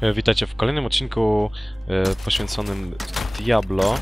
E, Witajcie w kolejnym odcinku e, poświęconym Diablo.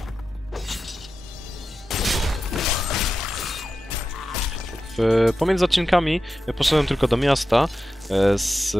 W, pomiędzy odcinkami e, poszedłem tylko do miasta. E, z,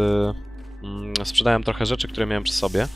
mm, sprzedałem trochę rzeczy, które miałem przy sobie.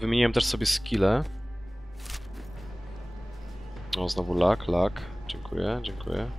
Wymieniłem też sobie skille. O, znowu lak, lak. Dziękuję, dziękuję.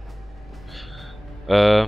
E,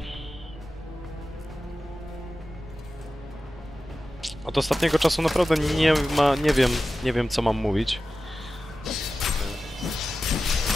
Od ostatniego czasu naprawdę nie ma, nie wiem, nie wiem co mam mówić.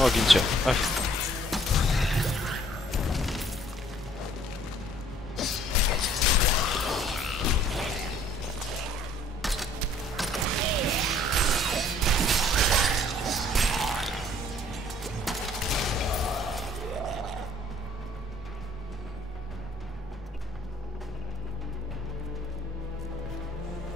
O, gincie. Ech.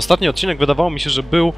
Ostatni odcinek wydawało mi się, że był y,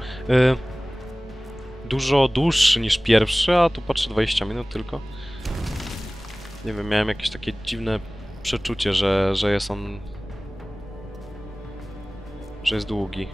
dużo dłuższy niż pierwszy, a tu patrzę 20 minut tylko. Nie wiem, miałem jakieś takie dziwne przeczucie, że, że jest on... że jest długi.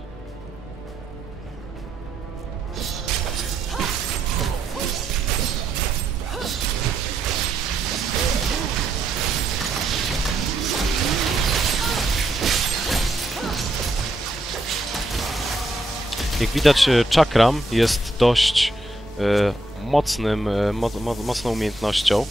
Jak widać, e, czakram jest dość e, mocnym, e, mo, mo, mocną umiejętnością. E,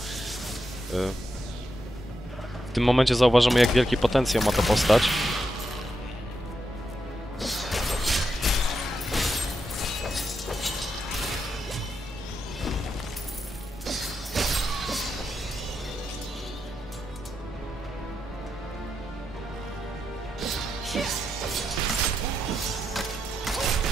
w tym momencie zauważamy, jak wielki potencjał ma ta postać.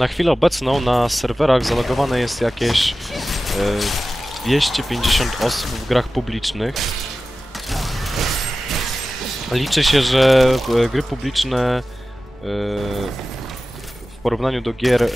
Na chwilę obecną na serwerach zalogowane jest jakieś e, 250 osób w grach publicznych. Liczy się, że e, gry publiczne e, w porównaniu do gier e,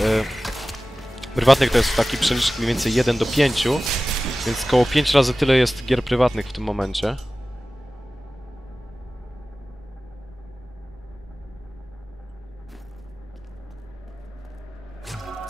prywatnych to jest taki przelicznik mniej więcej 1 do 5, więc około 5 razy tyle jest gier prywatnych w tym momencie.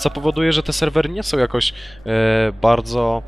Co powoduje, że te serwery nie są jakoś e, bardzo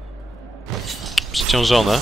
przeciążone.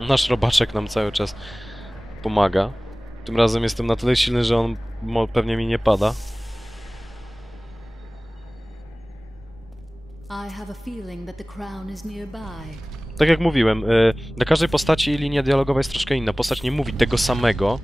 Nasz robaczek nam cały czas pomaga. Tym razem jestem na tyle silny, że on pewnie mi nie pada. Tak jak mówiłem, y, dla każdej postaci linia dialogowa jest troszkę inna. Postać nie mówi tego samego.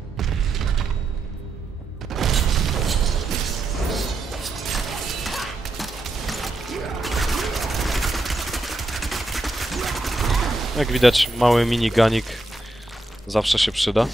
Jak widać, mały miniganik zawsze się przyda.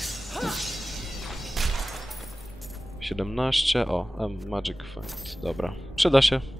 17, o, M, Magic Fight, dobra. Przyda się.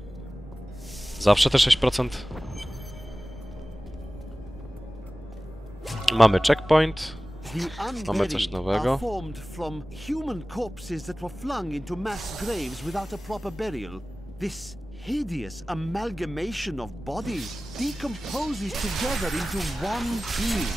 Zawsze te 6%. Mamy checkpoint. Mamy coś nowego. human corpses that were flung into mass graves without a proper burial. This hideous amalgamation of bodies decomposes together into one being,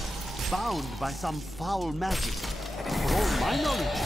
bound by some foul magic. For all my knowledge,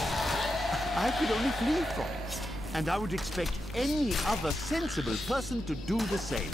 I could only flee from it. And I would expect any other sensible person to do the same.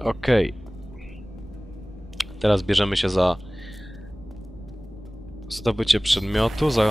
Okej. Teraz bierzemy się za zdobycie przedmiotu, za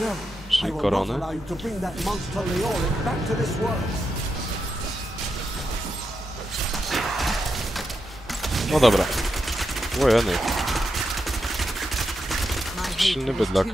No, Czyli korony. not allow you silny bydlak.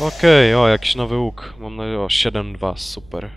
Okej, okay, o, jakiś nowy łuk. Mam na... o, 7-2, super.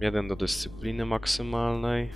Jeden do dyscypliny maksymalnej.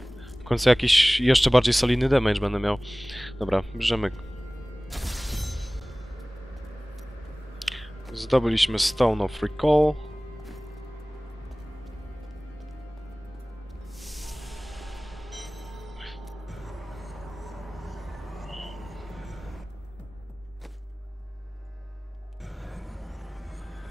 Końcu jakiś jeszcze bardziej solidny damage będę miał. Dobra, bierzemy. Zdobyliśmy Stone of Recall.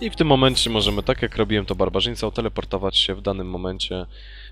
I w tym momencie możemy, tak jak robiłem to barbarzyńcą, teleportować się w danym momencie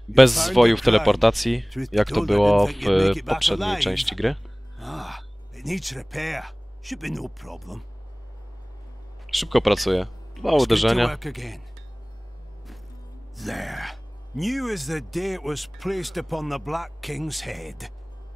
bez zwojów teleportacji, jak to było w poprzedniej części gry. Ah, no. Szybko pracuje. Dwa uderzenia. New as the day it was placed upon the Black King's head.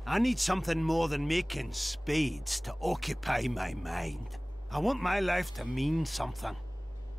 I need something more than making spades to occupy my mind. I want my life to mean something.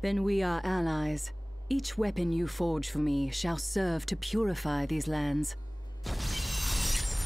Then we are allies. Each weapon you forge for me shall serve to purify these lands.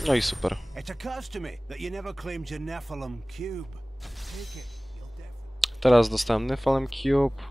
No i super. It occurs to me that you never claimed your Nephilim cube. Take it. You'll definitely. Teraz dostałem Nephalem Cube.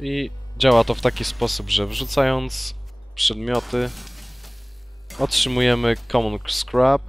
I działa to w taki sposób, że wrzucając przedmioty otrzymujemy Common Scrap.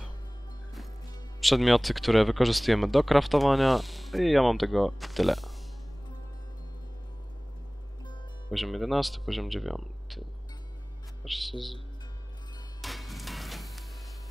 Przedmioty, które wykorzystujemy do craftowania i ja mam tego tyle. Poziom 11, poziom 9.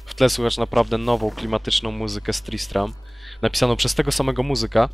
W tle słychać naprawdę nową, klimatyczną muzykę z Tristram, napisaną przez tego samego muzyka,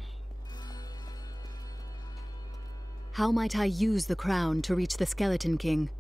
How might I use the crown to reach the Skeleton King?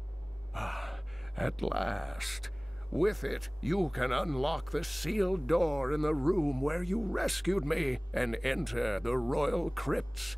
At last. With it, you can unlock the sealed door in the room where you rescued me and enter the royal crypts.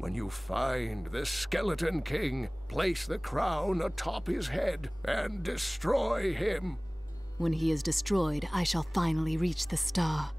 When you find the Skeleton King, place the crown atop his head and destroy him. When he is destroyed, I shall finally reach the star.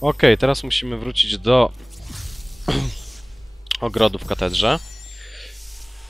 Okej, teraz musimy wrócić do ogrodu w katedrze.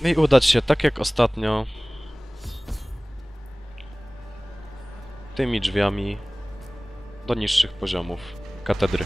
I udać się, tak jak ostatnio, tymi drzwiami do niższych poziomów katedry.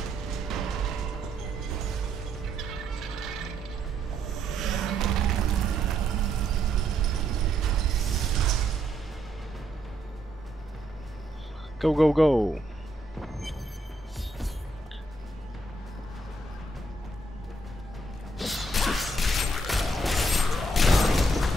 Go, go, go!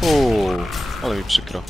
Uuu, ale mi przykro.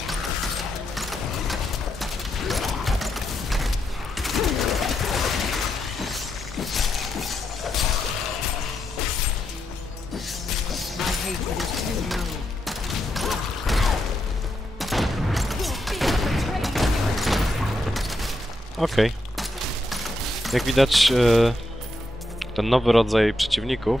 Jak widać, e, ten nowy rodzaj przeciwników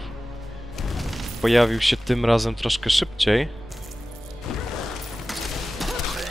pojawił się tym razem troszkę szybciej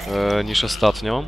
e, niż ostatnio.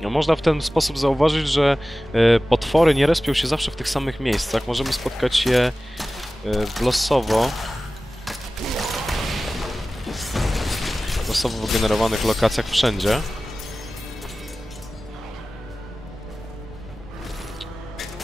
No, można w ten sposób zauważyć, że e, potwory nie respią się zawsze w tych samych miejscach. Możemy spotkać je losowo. Losowo wygenerowanych lokacjach wszędzie.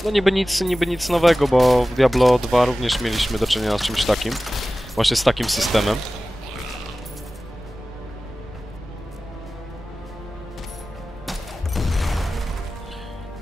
No niby nic, niby nic nowego, bo w Diablo 2 również mieliśmy do czynienia z czymś takim. Właśnie z takim systemem.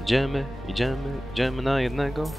Idziemy, idziemy, idziemy na jednego.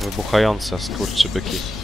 Wybuchające skurczybyki. I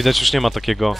widać już nie ma takiego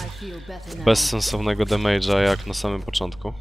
bezsensownego damage'a jak na samym początku.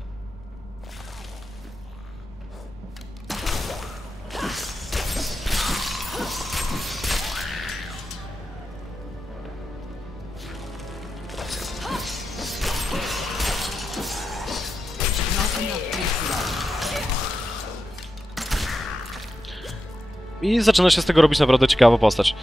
I zaczyna się z tego robić naprawdę ciekawa postać.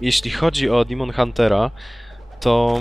Jeśli chodzi o Demon Huntera, to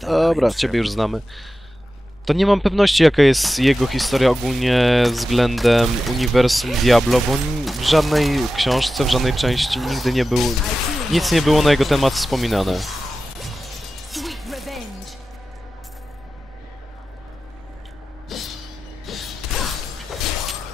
Dobra, ciebie już znamy. To nie mam pewności, jaka jest jego historia ogólnie względem uniwersum Diablo, bo w żadnej książce, w żadnej części nigdy nie był... Nic nie było na jego temat wspominane.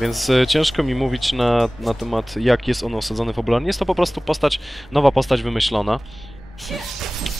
Więc e, ciężko mi mówić na, na temat, jak jest on osadzony fabularnie. Jest to po prostu postać, nowa postać wymyślona.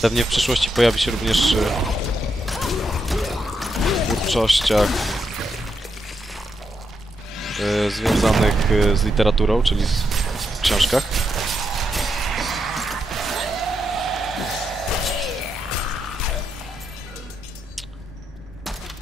Pewnie w przyszłości pojawi się również e, w twórczościach e, związanych z literaturą, czyli w książkach.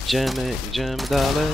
Idziemy, idziemy dalej.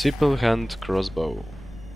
Simple Hand Crossbow.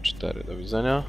4, do widzenia.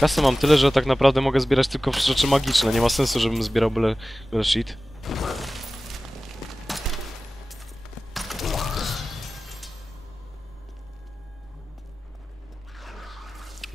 Kasy mam tyle, że tak naprawdę mogę zbierać tylko rzeczy magiczne. Nie ma sensu, żebym zbierał byle, byle shit.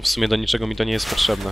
W sumie do niczego mi to nie jest potrzebne.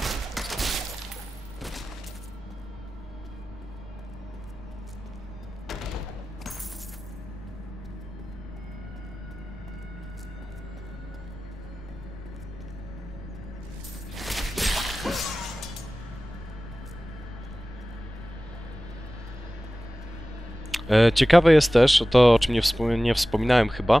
Ciekawe jest też to, o czym nie, wspom nie wspominałem chyba,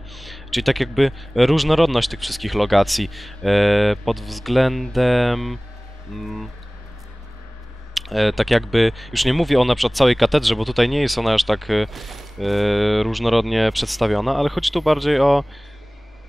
czyli tak jakby różnorodność tych wszystkich lokacji e, pod względem mm, e, tak jakby, już nie mówię o na przykład całej katedrze, bo tutaj nie jest ona aż tak e, e, różnorodnie przedstawiona, ale chodzi tu bardziej o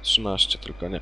13 tylko, nie.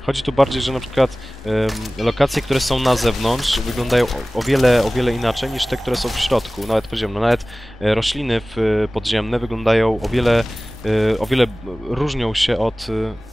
E, Chodzi tu bardziej, że na przykład em, lokacje, które są na zewnątrz wyglądają o, wiele, o wiele inaczej niż te, które są w środku, nawet podziemne. Nawet e, rośliny w, podziemne wyglądają o wiele, e, o wiele różnią się od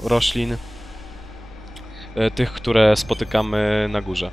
e, roślin e, tych, które spotykamy na górze.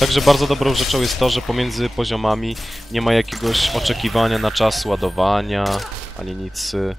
Także bardzo dobrą rzeczą jest to, że pomiędzy poziomami nie ma jakiegoś oczekiwania na czas ładowania, ani nic, y,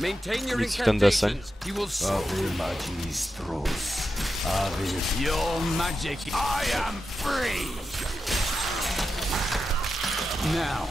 Maintain your nic w ten deseń. incantations. You will s- Ave Magistrus. Ave Your magic. I am free. Now,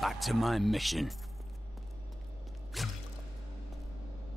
back to my mission.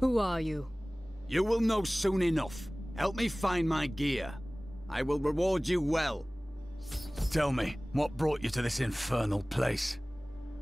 Who are you? You will know soon enough. Help me find my gear. I will reward you well. Tell me, what brought you to this infernal place?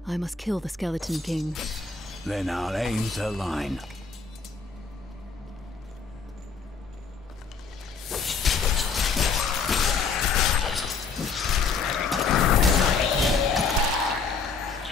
I must kill the Skeleton King. Then our aims align.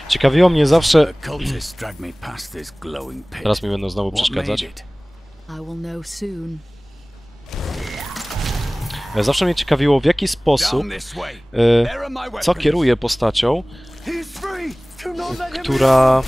Ciekawiło mnie zawsze... The cultists dragged me past this glowing pit. Teraz mi będą znowu przeszkadzać. I will know soon. E, Zawsze mnie ciekawiło, w jaki sposób, e, co kieruje postacią, która...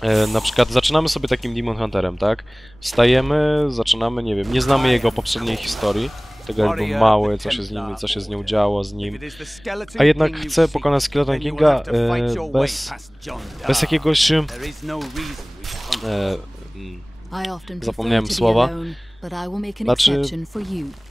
E, na przykład zaczynamy sobie takim Demon Hunterem, tak? Wstajemy, zaczynamy, nie wiem, nie znamy jego poprzedniej historii, tego jak był mały, co się z nim, co się z nią działo, z nim. A jednak chcę pokonać Skeleton Kinga e, bez, bez jakiegoś... E, I often Zapomniałem słowa. Znaczy-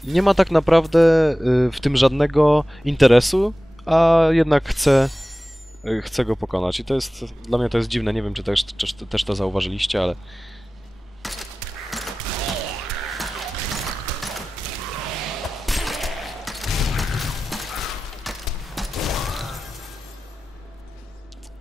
nie ma tak naprawdę y, w tym żadnego interesu, a jednak chcę, y, chcę go pokonać. I to jest, dla mnie to jest dziwne, nie wiem czy też, też, też to zauważyliście, ale...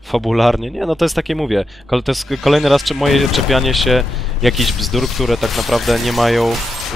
Fabularnie, nie, no to jest takie, mówię, to jest kolejny raz czy moje czepianie się jakichś bzdur, które tak naprawdę nie mają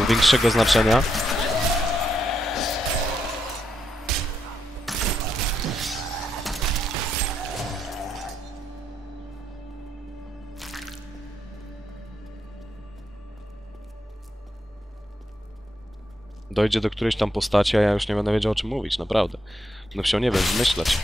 większego znaczenia. Dojdzie do którejś tam postaci, a ja już nie będę wiedział o czym mówić, naprawdę. Będę się nie wiem, way.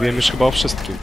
Wiem już chyba o wszystkim.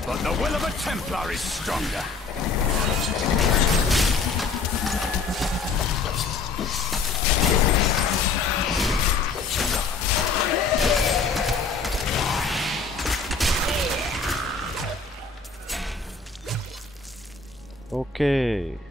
But the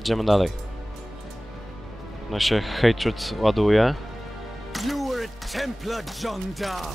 Idziemy dalej. No się hatred ładuje. You were a Templar, John Dar.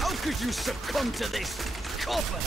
How could you succumb to this coven?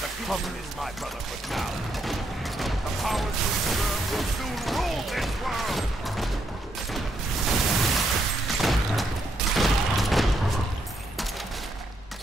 The coven is my brother for now. The powers we serve will soon rule this world.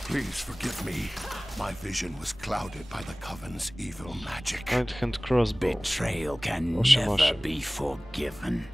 Please forgive me. My vision was clouded by the coven's evil magic. Right hand crossbow. Betrayal can oh, Osiem, never osiem. be forgiven.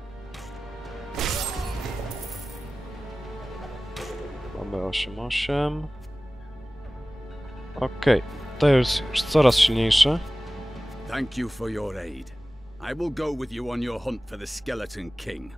Mamy 8-8. Okej. To jest już coraz silniejsze. Thank you for your aid. I will go with you on your hunt for the Skeleton King.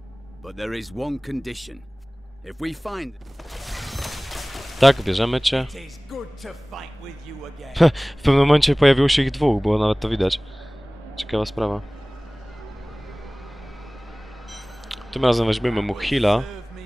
But there is one condition. If we find Tak, bierzemy cię. w pewnym momencie pojawiło się ich dwóch, było nawet to widać. Ciekawa sprawa. Tym razem weźmiemy mu heala. Serve me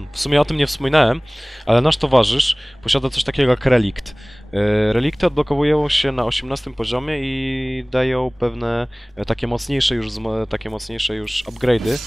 well. W sumie o tym nie wspominałem, ale nasz towarzysz posiada coś takiego jak relikt. E, Relikty odblokowują się na 18 poziomie i dają pewne e, takie mocniejsze już, takie mocniejsze już upgrade'y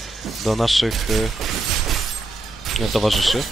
do naszych e, towarzyszy.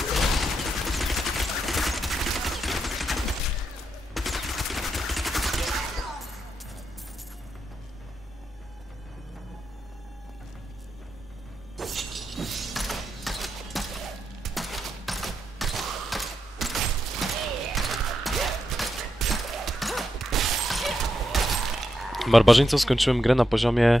Barbarzyńcą skończyłem grę na poziomie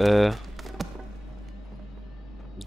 e,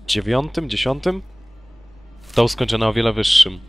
dziewiątym, dziesiątym. To skończę o wiele wyższym.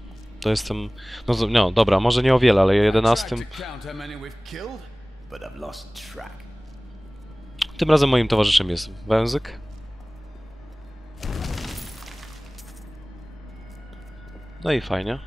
To jestem... No, no dobra, może nie o wiele, ale jedenastym. Tym razem moim towarzyszem jest węzyk. No i fajnie.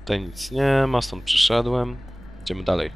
Tutaj nic nie ma, stąd przyszedłem. Idziemy dalej.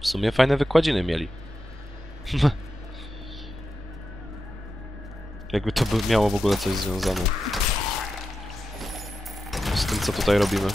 W sumie fajne wykładziny mieli. Jakby to by miało w ogóle coś związane z tym, co tutaj robimy.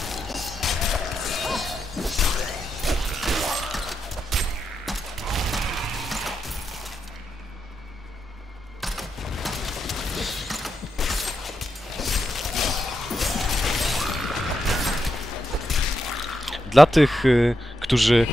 Dla tych, y, którzy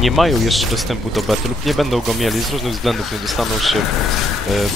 nie mają jeszcze dostępu do bety lub nie będą go mieli z różnych względów, nie dostaną się y,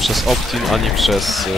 przez opt-in ani przez, y,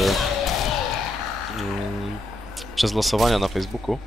przez losowania na Facebooku,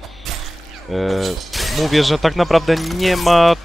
y, mówię, że tak naprawdę nie ma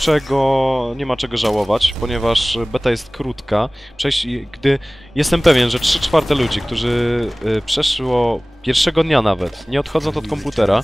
czego, nie ma czego żałować, ponieważ beta jest krótka. Przejść, gdy jestem pewien, że 3 czwarte ludzi, którzy y, przeszło pierwszego dnia nawet, nie odchodząc od komputera,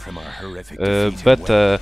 in betę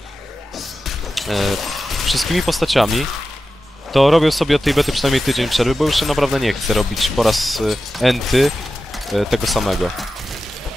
wszystkimi postaciami, to robią sobie od tej bety przynajmniej tydzień przerwy, bo już się naprawdę nie chce robić po raz e, enty e, tego samego.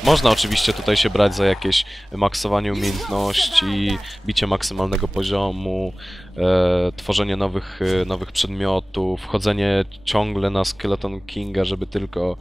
Można oczywiście tutaj się brać za jakieś maksowanie umiejętności, bicie maksymalnego poziomu, e, tworzenie nowych, e, nowych przedmiotów, chodzenie ciągle na Skeleton Kinga, żeby tylko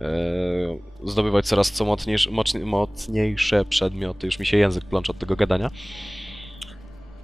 e, zdobywać coraz co mocniejsze, mocni- mocniejsze przedmioty. Już mi się język plącze od tego gadania.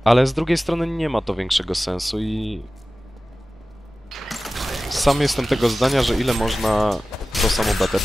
Ale z drugiej strony nie ma to większego sensu i sam jestem tego zdania, że ile można to samo betę.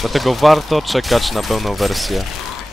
Dlatego warto czekać na pełną wersję.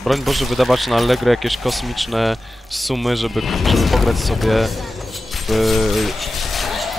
Broń Boże wydawać na Allegro jakieś kosmiczne sumy, żeby, żeby pograć sobie w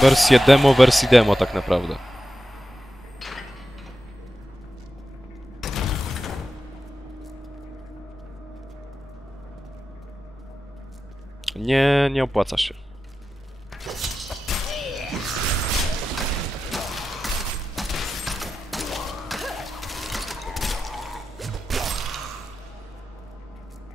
wersję demo, wersji demo tak naprawdę. Nie, nie opłaca się.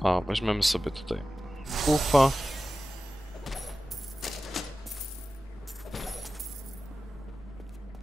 A, weźmiemy sobie tutaj kufa.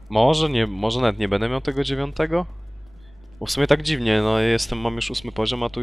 Może nie, może nawet nie będę miał tego dziewiątego? Bo w sumie tak dziwnie, no jestem, mam już ósmy poziom, a tu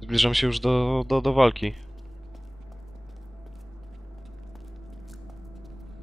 zbliżam się już do, do, do walki.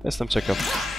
Jestem ciekaw.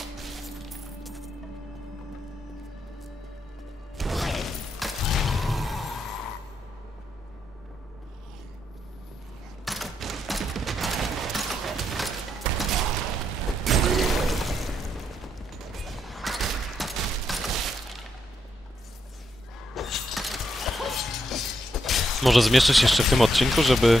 Może zmieszczę się jeszcze w tym odcinku, żeby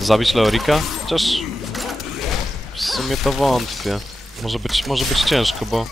zabić Leorika? Chociaż w sumie to wątpię. Może być, może być ciężko, bo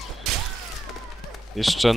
jeszcze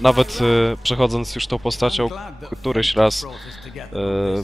nawet e, przechodząc już tą postacią któryś raz e,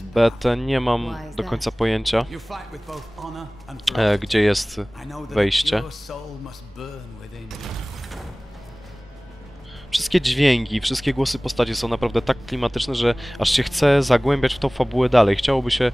betę, nie mam do końca pojęcia, e, gdzie jest wejście. Wszystkie dźwięki, wszystkie głosy postaci są naprawdę tak klimatyczne, że aż się chce zagłębiać w tą fabułę dalej. Chciałoby się e,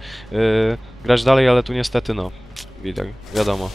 grać dalej, ale tu niestety no, widać, wiadomo.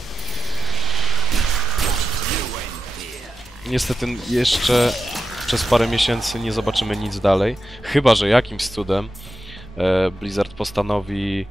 Niestety jeszcze przez parę miesięcy nie zobaczymy nic dalej. Chyba, że jakimś cudem e, Blizzard postanowi,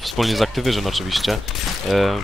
wspólnie z Activision oczywiście, e,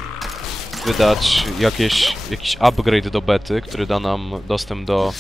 wydać jakieś, jakiś upgrade do bety, który da nam dostęp do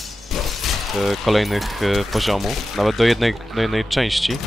kolejnych e, poziomów, nawet do jednej, do jednej części.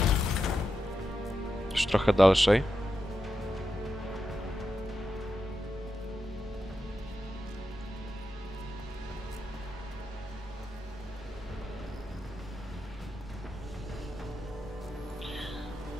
Już trochę dalszej.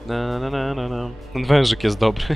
Na, na, na, na, na. Ten wężyk jest dobry.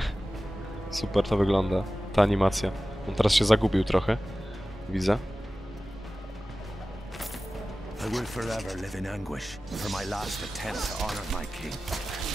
Super to wygląda, ta animacja. On teraz się zagubił trochę. Widzę. I will forever live in anguish for my last attempt to honor my king.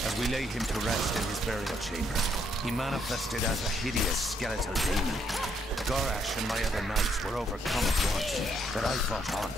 As we lay him to rest in his burial chamber, he manifested as a hideous skeletal demon. Gorash and my other knights were overcome at once, but I fought on.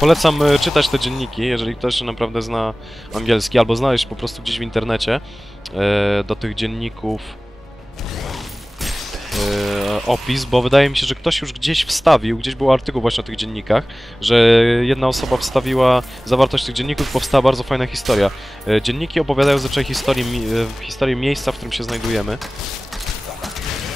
Polecam e, czytać te dzienniki, jeżeli ktoś naprawdę zna angielski, albo znaleźć po prostu gdzieś w internecie e, do tych dzienników e, opis, bo wydaje mi się, że ktoś już gdzieś wstawił, gdzieś był artykuł właśnie o tych dziennikach, że jedna osoba wstawiła zawartość tych dzienników, powstała bardzo fajna historia. E, dzienniki opowiadają zazwyczaj historię, e, historię miejsca, w którym się znajdujemy.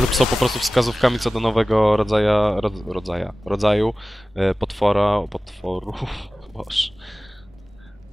Lub są po prostu wskazówkami co do nowego rodzaja, rod, rodzaja, rodzaju e, potwora, potworów, boż,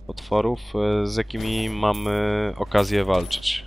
potworów, z jakimi mamy okazję walczyć.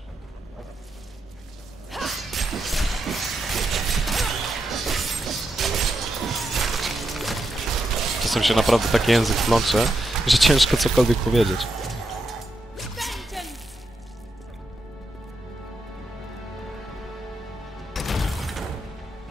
Czasem się naprawdę taki język plącze, że ciężko cokolwiek powiedzieć.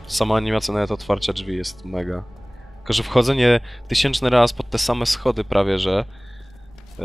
Sama animacja nawet otwarcia drzwi jest mega. Tylko, że wchodzenie tysięczny raz pod te same schody prawie, że e,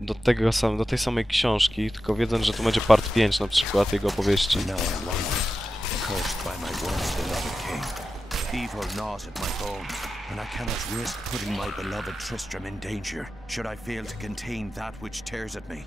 do tego sam, do tej samej książki, tylko wiedząc, że tu będzie part 5 na przykład jego opowieści. King. Evil gnaws at my bones, and I cannot risk putting my beloved Tristram in danger should I fail to contain that which tears at me.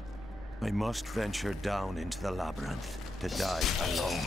I must venture down into the labyrinth to die alone.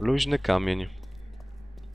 Luźny kamień.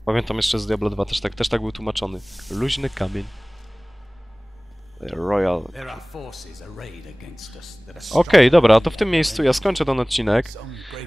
Pamiętam jeszcze z Diablo 2 też tak, też tak był tłumaczony. Luźny kamień. Royal. Okej, dobra, to w tym miejscu ja skończę ten odcinek.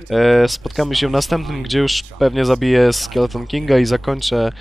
E, spotkamy się w następnym, gdzie już pewnie zabiję Skeleton Kinga i zakończę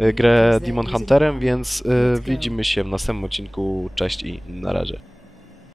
e, grę Demon Hunterem, więc e, widzimy się w następnym odcinku. Cześć i na razie.